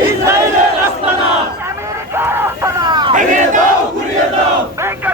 ইসরায়েলের আস্তানা ভেঙে দাও, ঘুরিয়ে দাও। ভেঙে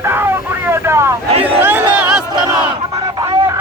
আমার ভাইয়ের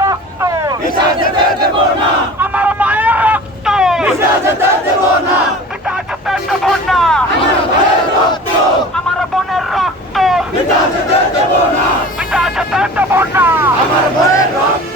মায়ের রক্ত মিশা যেতে দেব না। মিশা যেতে দেব আমার বোনের রক্ত। মিশা যেতে দেব না। মিশা আমার ভাইয়ের রক্ত।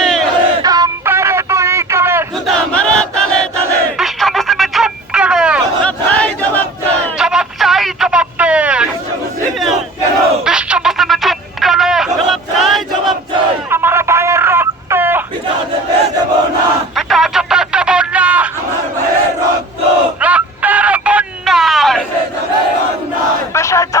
Shut up!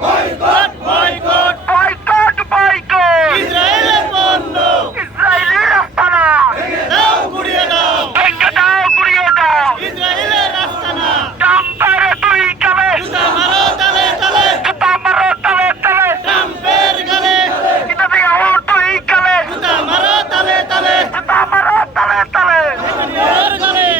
Vai, vai!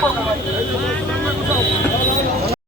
そうなん。